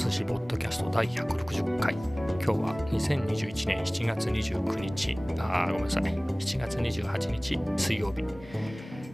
寿司ポッドキャスト第160回。今日は2021年7月29日。あごめんなさい。7月28日水曜日。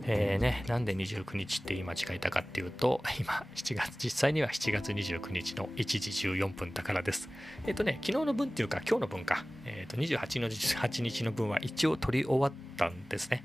えーね、なんで29日って言い間違えたかっていうと、今、7月、実際には7月29日の1時14分だからです。えっ、ー、とね、昨日の分っていうか、今日の分か、えっ、ー、と28の8日の分は一応取り終わったんですね。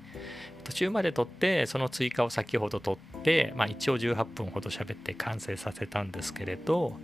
途中まで撮って、その追加を先ほど撮って、まあ、一応18分ほど喋って完成させたんですけれど、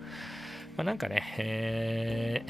まあ、なんかね、え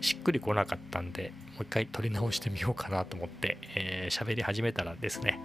ー、しっくりこなかったんで、もう一回撮り直してみようかなと思って、えー、喋り始めたらですね、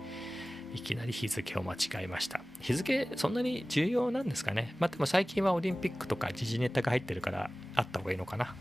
いきなり日付を間違えました。日付、そんなに重要なんですかね。まあ、でも最近はオリンピックとか時事ネタが入ってるからあった方がいいのかな。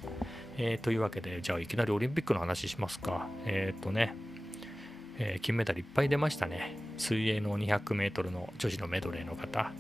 えー、というわけで、じゃあいきなりオリンピックの話しますか。えっ、ー、とね、えー、金メダルいっぱい出ましたね。水泳の200メートルの女子のメドレーの方、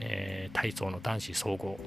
え体操の男子総合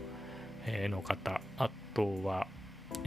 の方、あとは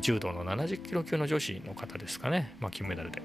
柔道の70キロ級の女子の方ですかね、まあ、金メダルで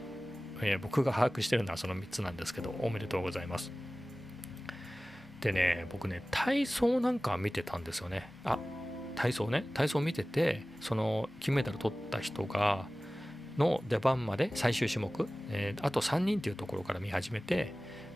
えー、僕が把握してるのはその3つなんですけど、おめでとうございます。でね、僕ね、体操なんか見てたんですよね。あ体操ね、体操見てて、その金メダル取った人が、の出番まで最終種目、えー、あと3人っていうところから見始めて、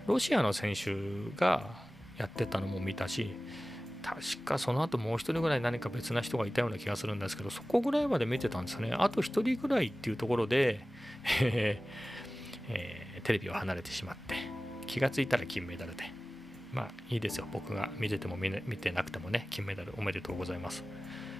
ロシアの選手がやってたのも見たし、確かその後もう1人ぐらい何か別な人がいたような気がするんですけど、そこぐらいまで見てたんですよね。あと1人ぐらいっていうところで、えー、テレビを離れてしまって気がついたら金メダルで。まあいいですよ。僕が見てても見,、見てなくてもね金メダルおめでとうございます。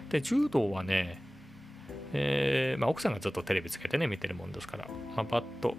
で柔道はね、えー、まあ、奥さんがずっとテレビつけてね見てるもんですから、まあ、バッと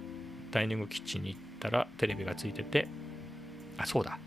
ダイニングキッチンに行ってたらテレビがついててあそうだ。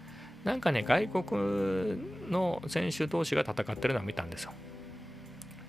なんかね外国の選手同士が戦ってるのは見たんですよ。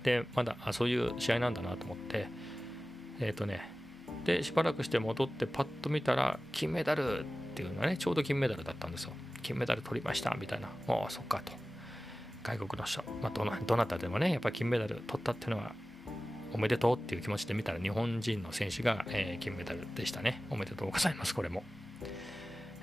でまだあそういう試合なんだなと思ってえっ、ー、とねでしばらくして戻ってパッと見たら金メダルっていうのはねちょうど金メダルだったんですよ。金メダル取りましたみたいな。ああそっかと。外国の人、まあ、どなどなたでもねやっぱり金メダル取ったっていうのはおめでとうっていう気持ちで見たら日本人の選手が、えー、金メダルでしたねおめでとうございますこれも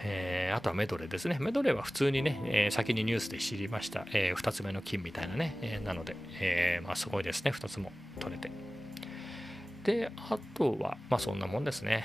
えー、あとはメドレーですね。メドレーは普通にね、えー、先にニュースで知りました。えー、2つ目の金みたいなね、えなので、えまあ、すごいですね、2つも取れて。で、あとは、まあそんなもんですね。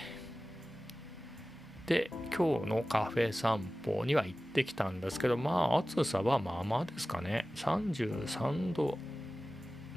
で、今日のカフェ散歩には行ってきたんですけど、まあ暑さはまあまあですかね。33度、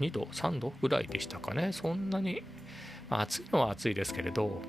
2度、3度ぐらいでしたかね。そんなに、まあ、暑いのは暑いですけれど、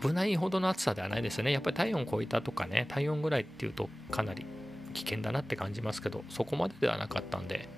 危ないほどの暑さではないですよね。やっぱり体温超えたとかね、体温ぐらいっていうとかなり危険だなって感じますけど、そこまでではなかったんで、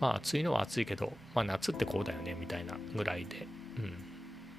まあ暑いのは暑いけど、まあ、夏ってこうだよねみたいなぐらいで、うん、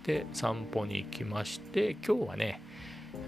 で散歩に行きまして今日はね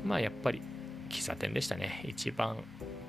まあやっぱり喫茶店でしたね一番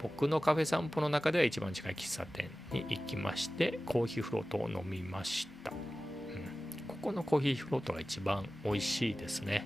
僕のカフェ散歩の中では一番近い喫茶店に行きましてコーヒーフロートを飲みました、うん、ここのコーヒーフロートが一番美味しいですねやっ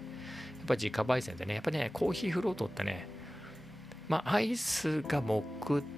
ぱ自家焙煎でねやっぱねコーヒーフロートってねまあ、アイスが目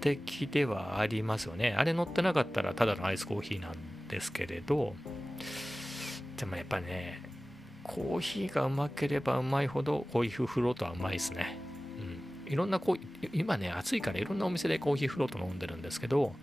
的ではありますよね。あれ乗ってなかったらただのアイスコーヒーなんですけれど、でもやっぱね、コーヒーがうまければうまいほどコーヒーフロートはうまいですね。いろんなコー今ね、暑いからいろんなお店でコーヒーフロート飲んでるんですけど、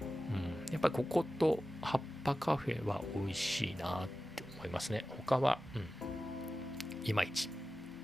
うん、やっぱりここと葉っぱカフェは美味しいなって思いますね。他は、うん、いまいち。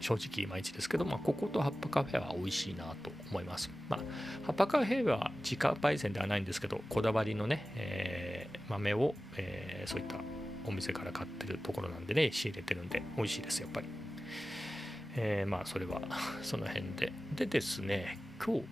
正直いまいちですけど、まあ、ここと葉っぱカフェは美味しいなと思います。まあ、葉っぱカフェは自家焙煎ではないんですけど、こだわりのね、えー、豆を、えー、そういったお店から買ってるところなんでね、仕入れてるんで美味しいです、やっぱり。えー、まあ、それは その辺で。でですね、今日、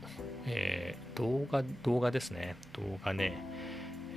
えー、動画、動画ですね、動画ね、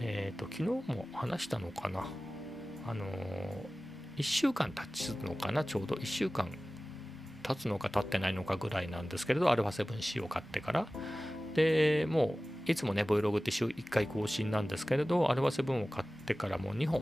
えっ、ー、と、昨日も話したのかな。あの1週間経つのかな、ちょうど。1週間経つのか経ってないのかぐらいなんですけれど α7C を買ってから。でもういつもね Vlog って週1回更新なんですけれど α7 を買ってからもう2本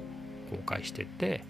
公開してて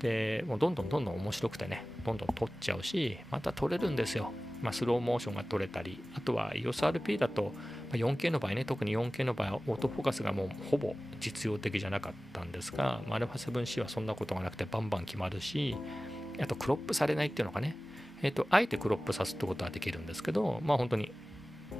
でもうどんどんどんどん面白くてねどんどん撮っちゃうしまた撮れるんですよ、まあ、スローモーションが撮れたりあとは EOSRP だと 4K の場合ね特に 4K の場合はオートフォーカスがもうほぼ実用的じゃなかったんですが、まあ、α7C はそんなことがなくてバンバン決まるしあとクロップされないっていうのがねえっ、ー、と、あえてクロップさすってことはできるんですけど、まあ本当に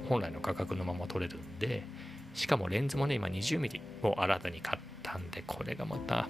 本来の価格のまま取れるんで、しかもレンズもね、今 20mm を新たに買ったんでこれがまた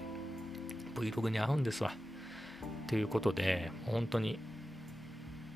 Vlog に合うんですわ。ということで本当に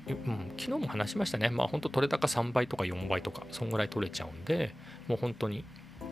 うん、昨日も話しましたね、まあ本当取れ高3倍とか4倍とか、そんぐらい取れちゃうんで、もう本当に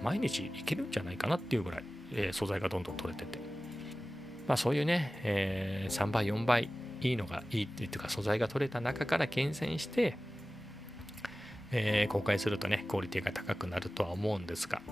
毎日いけるんじゃないかなっていうぐらい、えー、素材がどんどん取れてて、まあそういうね、えー、3倍、4倍いいのがいいっていうか、素材が取れた中から厳選して、えー、公開するとね、クオリティが高くなるとは思うんですが、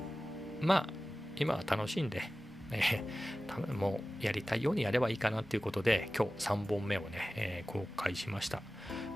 まあ今は楽しんで、え、もうやりたいようにやればいいかなっていうことで今日3本目をね、えー、公開しました。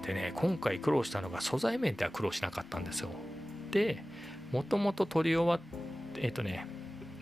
でね今回苦労したのが素材面では苦労しなかったんですよ。でもともと撮り終わってえっ、ー、とね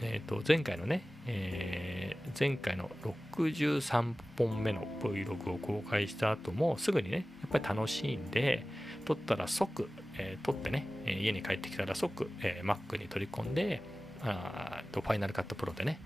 えー、と前回のね、えー、前回の63本目の Vlog を公開した後もすぐにねやっぱり楽しいんで撮ったら即、えー、撮ってね家に帰ってきたら即、えー、Mac に取り込んであとファイナルカットプロでね、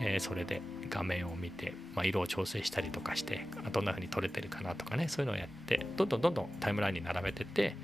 えー、それで画面を見て、まあ、色を調整したりとかしてどんな風に撮れてるかなとかねそういうのをやってどんどんどんどんタイムラインに並べてて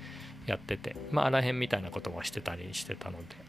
やっててまああらへんみたいなこともしてたりしてたので。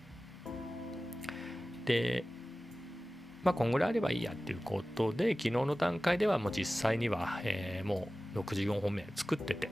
でまあこんぐらいあればいいやっていうことで昨日の段階ではもう実際には、えー、もう64本目作ってて。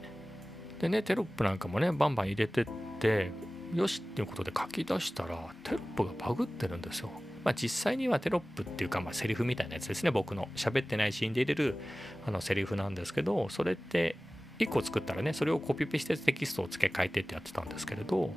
でねテロップなんかもねバンバン入れてってよしっていうことで書き出したらテロップがバグってるんですよ。まあ、実際にはテロップっていうか、まあ、セリフみたいなやつですね僕の喋ってないシーンで入れるあのセリフなんですけどそれって1個作ったらねそれをコピペしてテキストを付け替えてってやってたんですけれど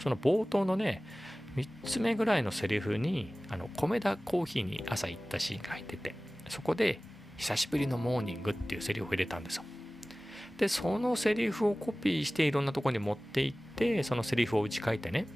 その冒頭のね3つ目ぐらいのセリフにあの米田コーヒーに朝行ったシーンが入っててそこで「久しぶりのモーニング」っていうセリフを入れたんですよ。でそのセリフをコピーしていろんなとこに持っていってそのセリフを打ち書いてね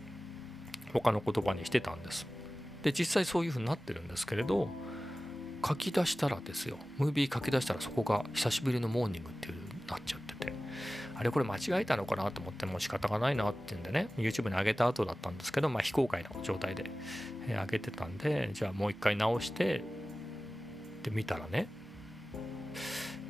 他の言葉にしてたんです。で実際そういう風になってるんですけれど書き出したらですよ。ムービー書き出したらそこが久しぶりのモーニングっていうなっちゃってて。あれこれ間違えたのかなと思ってもう仕方がないなっていうんでね YouTube に上げた後だったんですけどまあ非公開の状態で上げてたんでじゃあもう一回直してで見たらね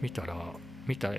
見たら見た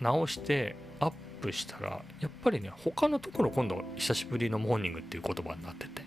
直してアップしたらやっぱりね他のところ今度久しぶりのモーニングっていう言葉になってて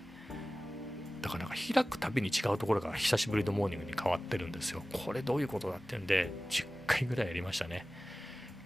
だからなんか開くたびに違うところが久しぶりのモーニングに変わってるんですよ。これどういうことだっていうんで10回ぐらいやりましたね。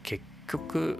結局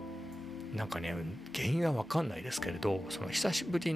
なんかね原因は分かんないですけれどその久しぶり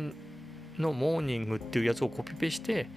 のモーニングっていうやつをコピペして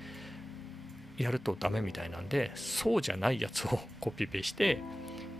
やるとダメみたいなんでそうじゃないやつをコピペして、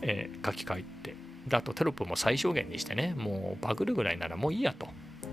えー、書き換えてだとテロップも最小限にしてね、もうバグるぐらいならもういいやと、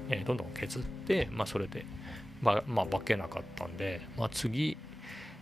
えー、どんどん削って、まあ、それで、ままあ、化けなかったんで、まあ、次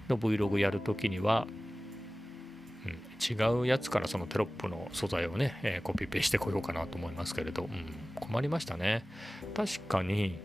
の Vlog やるときには、うん、違うやつからそのテロップの素材をね、えー、コピペしてこようかなと思いますけれど、うん、困りましたね。確かに、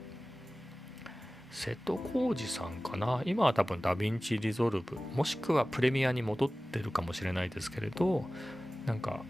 瀬戸弘司さんかな？今は多分 DaVinci Resolve もしくはプレミアに戻ってるかもしれないですけれどなんか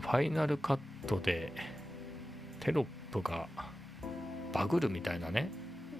ファイナルカットでテロップがバグるみたいなね。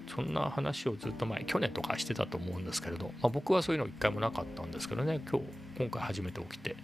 そんな話をずっと前去年とかしてたと思うんですけれど、まあ、僕はそういうの一回もなかったんですけどね。今日今回初めて起きて。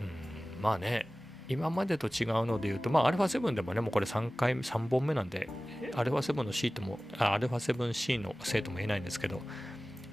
うんまあね今までと違うので言うと、まあ、アルファ7でもね、もうこれ3回、3本目なんで、アルファ7のシートも、アルファ 7C のせいとも言えないんですけど、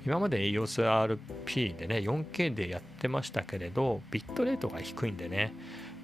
今まで EOSRP でね、4K でやってましたけれど、ビットレートが低いんでね、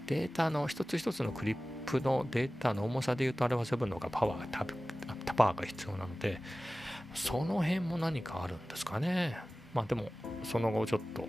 データの一つ一つのクリップのデータの重さで言うとあれは7の方がパワーがパワーが必要なのでその辺も何かあるんですかね。まあでもその後ちょっと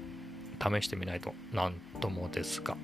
試してみないと何ともですが。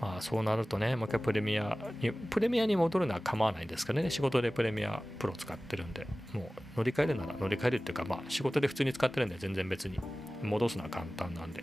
まあそうなるとねもう一回プレミアにプレミアに戻るのは構わないんですけどね。仕事でプレミアプロ使ってるんで。もう乗り換えるなら乗り換えるっていうかまあ仕事で普通に使ってるんで全然別に戻すのは簡単なんで。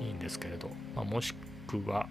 いいんですけれど、まあ、もし僕は、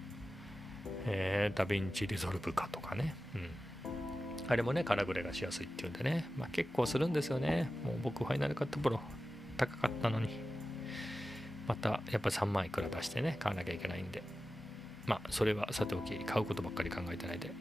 えー、 DaVinci Resolve かとかね、うん。あれもね、カラグレがしやすいっていうんでね、まあ、結構するんですよね。もう僕、 Final Cut Pro 高かったのに、またやっぱ3万いくら出してね、買わなきゃいけないんで、まあ、それはさておき、買うことばっかり考えてないで、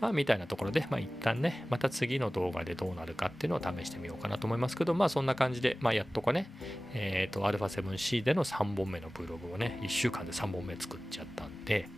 まあ、みたいなところで、まあ、一旦ね、また次の動画でどうなるかっていうのを試してみようかなと思いますけど、まあ、そんな感じで、まあ、やっとこね、えっ、ー、と、α7C での3本目の Vlog をね、1週間で3本目作っちゃったんで、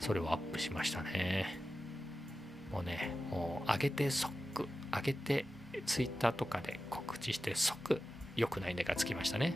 それをアップしましたね。もうね、もう上げて即、上げて Twitter とかで告知して即良くないねがつきましたね。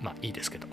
うん、まあいいですけど。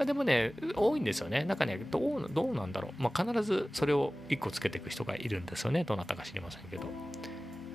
までもね、多いんですよね。なんかね、どうどうなんだろう。まあ、必ずそれを1個つけていく人がいるんですよね。どなたか知りませんけど。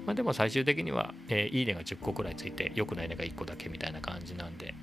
まあ、でも最終的には、えー、いいねが10個くらいついて、良くないねが1個だけみたいな感じなんで、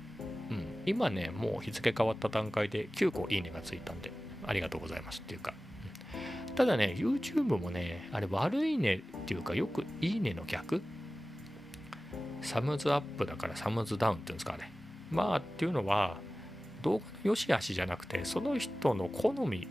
うん、今ね、もう日付変わった段階で9個いいねがついたんで、ありがとうございますっていうか。うん、ただね、YouTube もね、あれ悪いねっていうか、よくいいねの逆サムズアップだからサムズダウンっていうんですかね。まあっていうのは動画の良し悪しじゃなくてその人の好み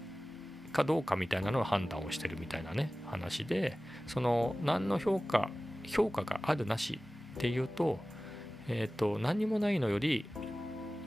かどうかみたいなのを判断をしてるみたいなね話でその何の評価評価があるなしっていうと,、えーと、何にもないのより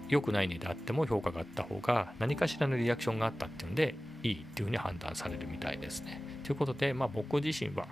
良くないねであっても評価があった方が何かしらのリアクションがあったっていうんでいいっていうふうに判断されるみたいですね。ということで、まあ、僕自身は、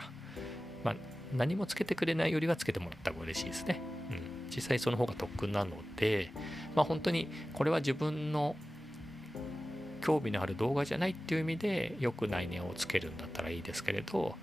まあ、何もつけてくれないよりはつけてもらった方が嬉しいですね。うん、実際その方が得なので、まあ、本当にこれは自分の興味のある動画じゃないっていう意味で良くないねをつけるんだったらいいですけれども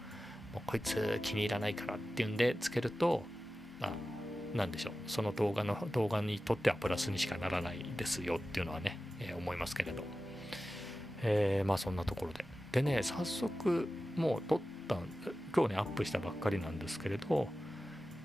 うこいつ気に入らないからっていうんでつけるとまあ何でしょうその動画の動画にとってはプラスにしかならないですよっていうのはね、えー、思いますけれど、えー、まあそんなところで。でね早速もう撮った今日ねアップしたばっかりなんですけれど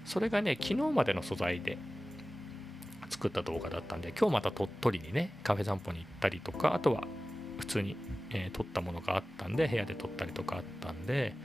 それがね昨日までの素材で作った動画だったんで今日また鳥取にねカフェ散歩に行ったりとかあとは普通に、えー、撮ったものがあったんで部屋で撮ったりとかあったんで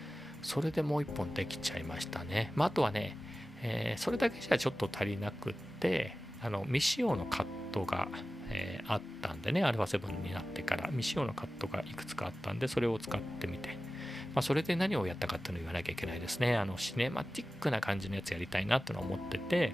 それでもう一本できちゃいましたね、まあ、あとはね、えー、それだけじゃちょっと足りなくってあの未使用のカットが、えー、あったんでね α7 になってから。未使用のカットがいくつかあったんでそれを使ってみて。まあ、それで何をやったかっていうのを言わなきゃいけないですね。あのシネマティックな感じのやつやりたいなっての思ってて、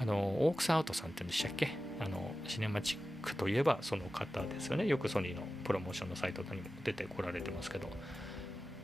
あのオークスアウトさんって言うんでしたっけ？あのシネマチックといえばその方ですよね。よくソニーのプロモーションのサイトにも出てこられてますけど、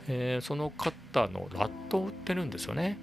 えー、その方のラットを売ってるんですよね。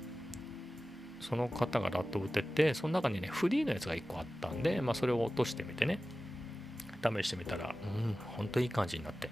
その方がラットを売っててその中にねフリーのやつが1個あったんで、まあ、それを落としてみてね。試してみたらうん本当いい感じになって。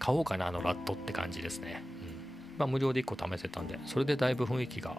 買おうかなあのラットって感じですね、うん。まあ、無料で1個試せたんでそれでだいぶ雰囲気が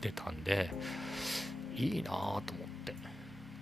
出たんでいいなぁと思って。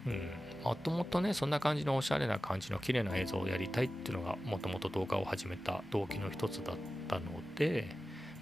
うん。もともとね、そんな感じのおしゃれな感じの綺麗な映像をやりたいっていうのがもともと動画を始めた動機の一つだったので、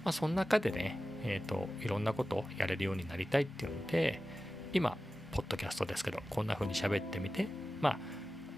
まあ、その中でね、えっ、ー、と、いろんなことをやれるようになりたいっていうので、今、ポッドキャストですけど、こんな風に喋ってみて、まあ、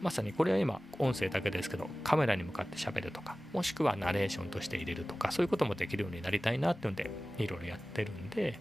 まさにこれは今音声だけですけどカメラに向かって喋るとかもしくはナレーションとして入れるとかそういうこともできるようになりたいなっていうんでいろいろやってるんで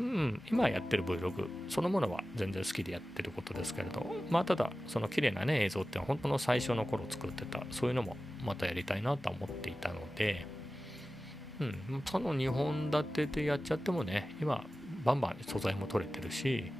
うん、今やってる Vlog そのものは全然好きでやってることですけれど、まあただ、その綺麗なね、映像って本当の最初の頃作ってた、そういうのもまたやりたいなと思っていたので、うん、その2本立てでやっちゃってもね、今、バンバン素材も取れてるし、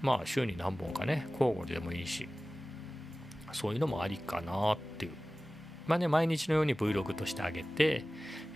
まあ週に何本かね、交互でもいいし、そういうのもありかなっていう。まあね、毎日のように Vlog としてあげて、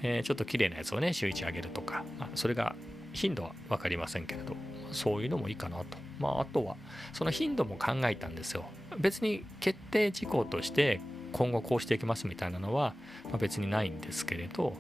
えー、ちょっと綺麗なやつをね、週1上げるとか、まあ、それが頻度は分かりませんけれどそういうのもいいかなと。まああとはその頻度も考えたんですよ。別に決定事項として今後こうしていきますみたいなのは、別にないんですけれど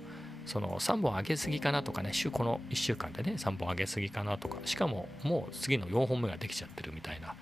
その3本上げすぎかなとかね週この1週間でね3本上げすぎかなとかしかももう次の4本目ができちゃってるみたいな、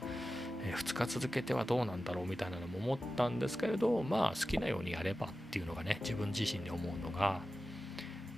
え2日続けてはどうなんだろうみたいなのも思ったんですけれどまあ好きなようにやればっていうのがね自分自身で思うのが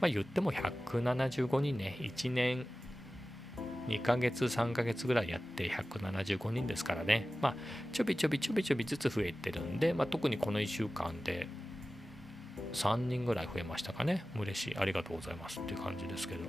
まあ、言っても175人ね、1年2ヶ月、3ヶ月ぐらいやって175人ですからね、まあ、ちょびちょびちょびちょびずつ増えてるんで、まあ、特にこの1週間で3人ぐらい増えましたかね。嬉しい。ありがとうございますっていう感じですけど、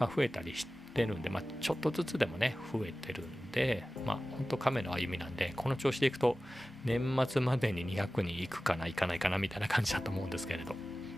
まあ、増えたりしてるんで、まあ、ちょっとずつでもね、増えてるんで、まあ、本当亀の歩みなんで、この調子でいくと、年末までに200人いくかな、いかないかなみたいな感じだと思うんですけれど。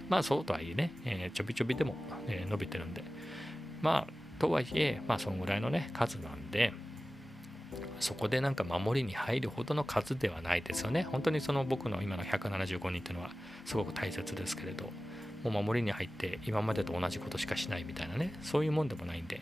まあそうとはいえね、えー、ちょびちょびでも、えー、伸びてるんで、まあとはいえ、まあそのぐらいのね、数なんで、そこでなんか守りに入るほどの数ではないですよね。本当にその僕の今の175人っていうのはすごく大切ですけれど、もう守りに入って今までと同じことしかしないみたいなね、そういうもんでもないんで、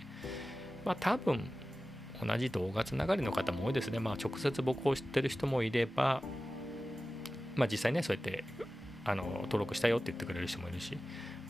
まあ多分同じ動画つながりの方も多いですね。まあ直接僕を知ってる人もいれば、まあ実際ね、そうやってあの登録したよって言ってくれる人もいるし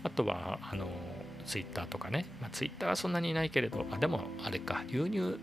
あとはあのツイッターとかね、まあ、ツイッターはそんなにいないけれどあでもあれか流入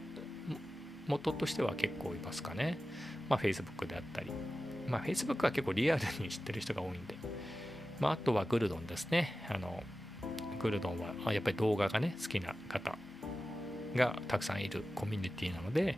元としては結構いますかね。まあ Facebook であったり。まあ Facebook は結構リアルに知ってる人が多いんで。まああとはグルドンですね。あのグルドンはやっぱり動画がね好きな方がたくさんいるコミュニティなので、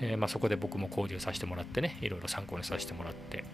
えー、まあ、そこで僕も交流させてもらってねいろいろ参考にさせてもらって。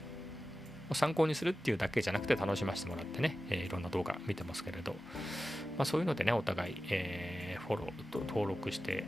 参考にするっていうだけじゃなくて楽しませてもらってね、えー、いろんな動画見てますけれど、まあ、そういうのでねお互い、えー、フォローと登録して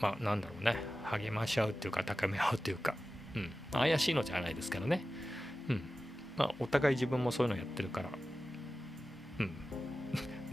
まあなんだろうね励まし合うっていうか高め合うっていうか、うん、怪しいのじゃないですけどね、うんまあ、お互い自分もそういうのやってるから、うん、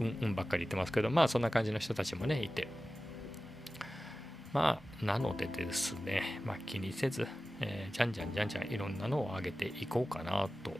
うんうんばっかり言ってますけどまあそんな感じの人たちもねいて。まあなのでですね、まあ、気にせずえー、じゃんじゃんじゃんじゃんいろんなのを上げていこうかなと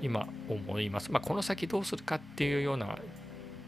今思います。まあ、この先どうするかっていうような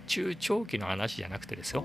中長期の話じゃなくてですよ。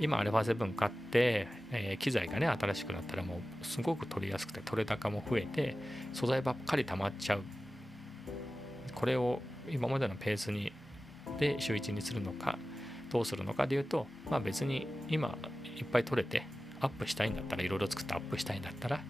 今 α7 買って、えー、機材がね新しくなったらもうすごく取りやすくて取れ高も増えて素材ばっかり溜まっちゃうこれを今までのペースにで週1にするのかどうするのかでいうとまあ別に今いっぱい取れてアップしたいんだったらいろいろ作ってアップしたいんだったら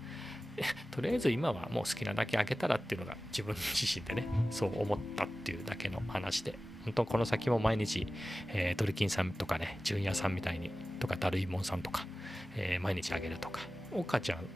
とりあえず今はもう好きなだけ開けたらっていうのが自分自身でねそう思ったっていうだけの話で。本当この先も毎日、えー、ドリキンさんとかね純也さんみたいにとかダルイモンさんとか、えー、毎日あげるとか。岡ちゃん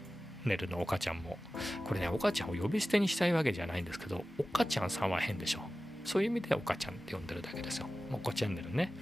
ネルの岡ちゃんもこれね岡ちゃんを呼び捨てにしたいわけじゃないんですけど岡ちゃんさんは変でしょそういう意味で岡ちゃんって呼んでるだけですよ。おこチャンネルね、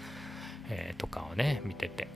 えー、とかをね見てて。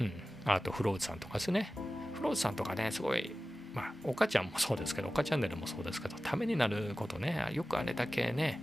うん。あとフローズさんとかですね。フローズさんとかねすごいまあ、おかちゃんもそうですけど、おかチャンネルもそうですけど、ためになることね、よくあれだけね、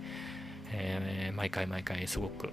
えー、毎回毎回すごく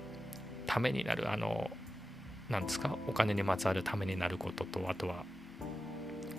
ためになる、あの、なんですか、お金にまつわるためになることと、あとは、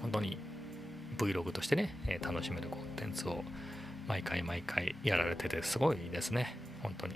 本当に Vlog としてね、え楽しめるコンテンツを毎回毎回やられてて、すごいですね、本当に。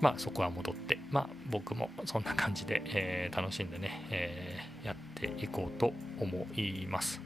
まあそこは戻って、まあ僕もそんな感じで、えー、楽しんでね、え、やっていこうと思います。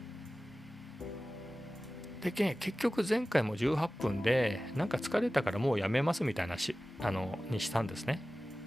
で結局前回も18分でなんか疲れたからもうやめますみたいなしあのにしたんですね。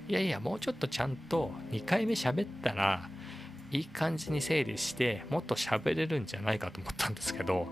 いやいやもうちょっとちゃんと2回目喋ったらいい感じに整理してもっと喋れるんじゃないかと思ったんですけど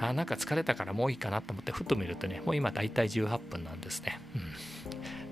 あなんか疲れたからもういいかなと思ってふと見るとねもう今だいたい18分なんですね。うん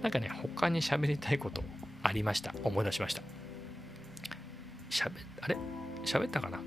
なんかね、他に喋りたいことありました？思い出しました。喋、あれ？喋ったかな？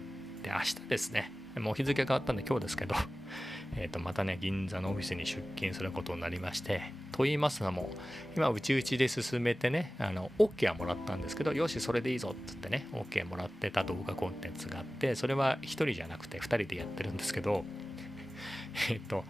で、明日ですね。もう日付変わったんで今日ですけど、えっ、ー、と、またね、銀座のオフィスに出勤することになりまして、と言いますのも、今、うちうちで進めてね、あの、OK はもらったんですけど、よし、それでいいぞっつってね、OK もらってた動画コンテンツがあって、それは1人じゃなくて2人でやってるんですけど、えっ、と、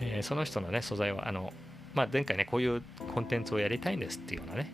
えー、その人のね、素材は、あの、まあ、前回ね、こういうコンテンツをやりたいんですっていうようなね、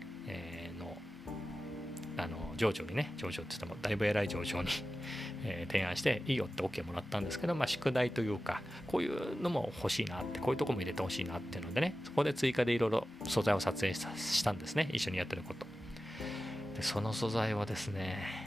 上長にね、上長って言ってもだいぶ偉い上長に え、提案して、いいよって OK もらったんですけど、まあ、宿題というか、こういうのも欲しいなって、こういうとこも入れてほしいなっていうのでね、そこで追加でいろいろ素材を撮影したんですね、一緒にやってること。で、その素材はですね、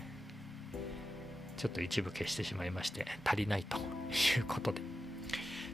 ちょっと一部消してしまいまして、足りないということで、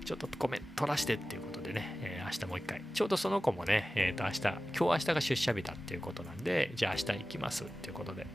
ちょっとごめん、取らしてっていうことでね、えー、明日もう一回、ちょうどその子もね、えっ、ー、と、明日、今日明日が出社日だっていうことなんで、じゃあ明日行きますっていうことで、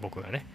僕がね、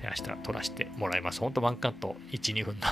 で、明日撮らせてもらいます。ほんとワンカット1、2分の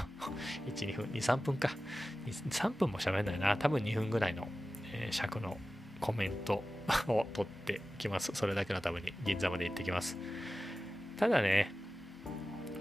1、2分、2、3分か。2 3分も喋んないな。多分2分ぐらいの、えー、尺のコメント を取ってきます。それだけのために銀座まで行ってきます。ただね、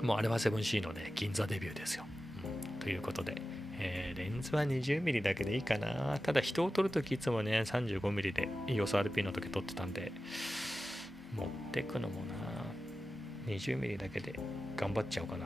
もうあれは 7C のね、銀座デビューですよ。うん、ということで、えー、レンズは 20mm だけでいいかな。ただ人を撮るときいつもね、35mm で EOSRP の時撮ってたんで、持ってくのもな、20mm だけで頑張っちゃおうかな。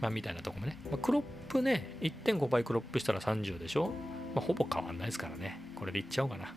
まあ、みたいなとこもね。まあ、クロップね、1.5倍クロップしたら30でしょ。まあ、ほぼ変わんないですからね。これでいっちゃおうかな。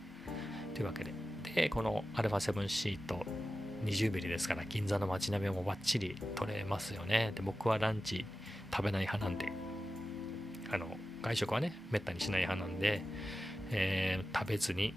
というわけで。で、この α7C と 20mm ですから、銀座の街並みもバッチリ撮れますよね。で、僕はランチ食べない派なんで、あの外食はねめったにしない派なんで、えー、食べずに、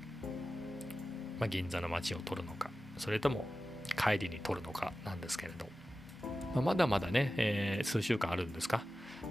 まあ、銀座の街を取るのかそれとも帰りに取るのかなんですけれど、まあ、まだまだね、えー、数週間あるんですか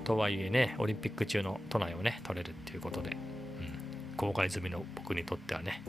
とはいえねオリンピック中の都内をね取れるっていうことで、うん、公開済みの僕にとってはね、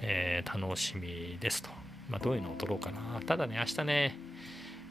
えー、楽しみですと。まあ、どういうのを撮ろうかな。ただね、明日ね、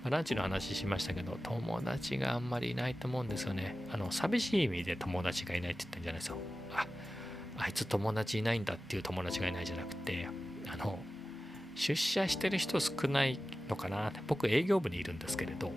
ランチの話しましたけど、友達があんまりいないと思うんですよね。あの、寂しい意味で友達がいないって言ったんじゃないですよ。あ、あいつ友達いないんだっていう友達がいないじゃなくて、あの、出社してる人少ないのかな。僕、営業部にいるんですけれど、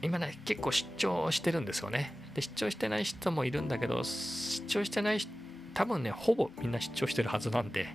今ね、結構出張してるんですよね。で、出張してない人もいるんだけど、出張してない人、多分ね、ほぼみんな出張してるはずなんで、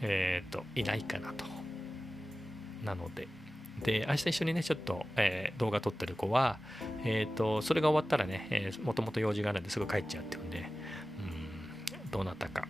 えっ、ー、と、いないかなと。なので、で、明日一緒にね、ちょっと、えー、動画撮ってる子は、えっ、ー、と、それが終わったらね、えもともと用事があるんですぐ帰っちゃっていうんで、うん、どうなったか、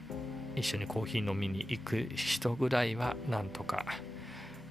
一緒にコーヒー飲みに行く人ぐらいは、なんとか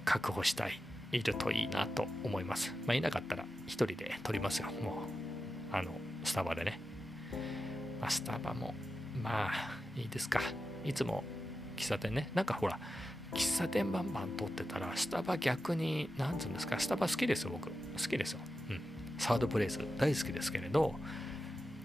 確保したい、いるといいなと思います。まあ、いなかったら、一人で撮りますよ、もう、あの、スタバでね。まあ、スタバも、まあ、いいですか。いつも喫茶店ね。なんかほら、喫茶店バンバン通ってたら、スタバ逆に、なんつうんですか、スタバ好きですよ、僕。好きですよ。うん。サードプレイス、大好きですけれど、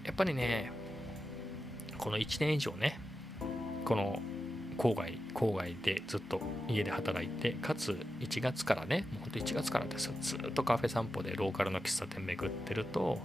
やっぱりね、この1年以上ね、この郊外、郊外でずっと家で働いて、かつ1月からね、もうほんと1月からですよ、ずっとカフェ散歩でローカルの喫茶店巡ってると、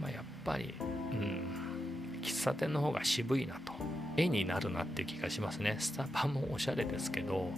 まあ、やっぱり、うん、喫茶店の方が渋いなと。絵になるなっていう気がしますね。スタバもおしゃれですけど、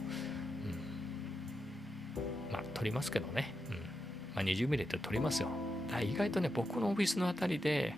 うん、まあ撮りますけどね。うん、まあ、20ミリって撮りますよ。だ意外とね、僕のオフィスの辺りで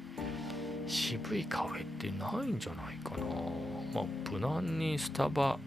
渋いカフェってないんじゃないかな。まあ、無難にスタバ、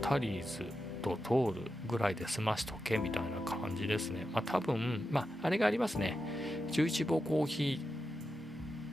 タリーズと通るぐらいで済ましとけみたいな感じですね。まあ多分、まああれがありますね。11号コーヒ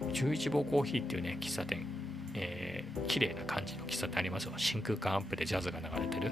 ー、11号コーヒーっていうね、喫茶店、えー綺麗な感じの喫茶店ありますよ。真空管アップでジャズが流れてる。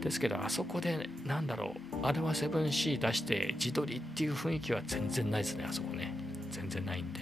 ですけどあそこでなんだろうアルファ 7C 出して自撮りっていう雰囲気は全然ないですねあそこね。全然ないんで。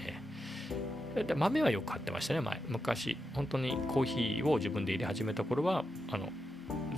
で豆はよく買ってましたね前。昔本当にコーヒーを自分で入れ始めた頃はあの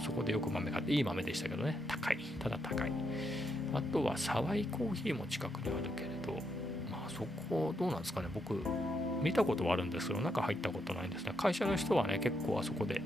そこでよく豆買っていい豆でしたけどね。高い。ただ高い。あとは沢井コーヒーも近くにあるけれどまあそこどうなんですかね。僕見たことはあるんですけど中入ったことないんですね。会社の人はね結構あそこで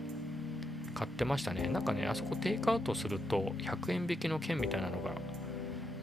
買ってましたね。なんかねあそこテイクアウトすると100円引きの券みたいなのが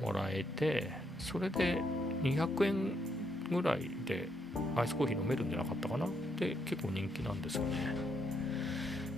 もらえてそれで200円ぐらいでアイスコーヒー飲めるんじゃなかったかな？で結構人気なんですよね。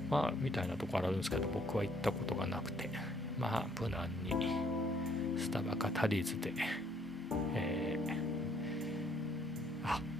まあみたいなとこあるんですけど僕は行ったことがなくて。まあ無難にスタバかタリーズで、え、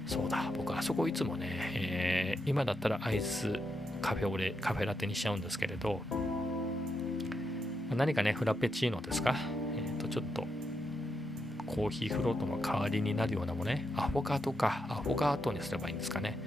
そうだ僕あそこいつもね、えー、今だったらアイスカフェオレカフェラテにしちゃうんですけれど何かねフラペチーノですか、えー、とちょっとコーヒーフロートの代わりになるようなもねアフォカドか。アフォカドにすればいいんですかね、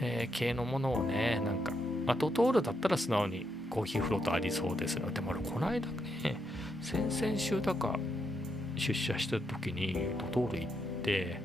えー、系のものをねなんか、まあ、トトールだったら素直にコーヒーフロートありそうですよ。でもこの間ね先々週だか出社した時にトトール行って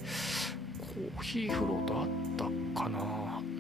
コーヒーフロートあったかな？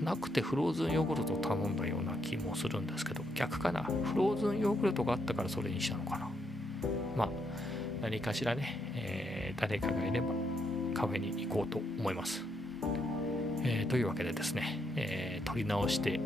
なくてフローズンヨーグルト頼んだような気もするんですけど逆かな？フローズンヨーグルトがあったからそれにしたのかな？まあ何かしらね、えー、誰かがいればカフェに行こうと思います、えー、というわけでですね、えー、撮り直して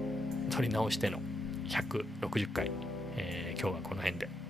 撮り直しての160回、え今日はこの辺で。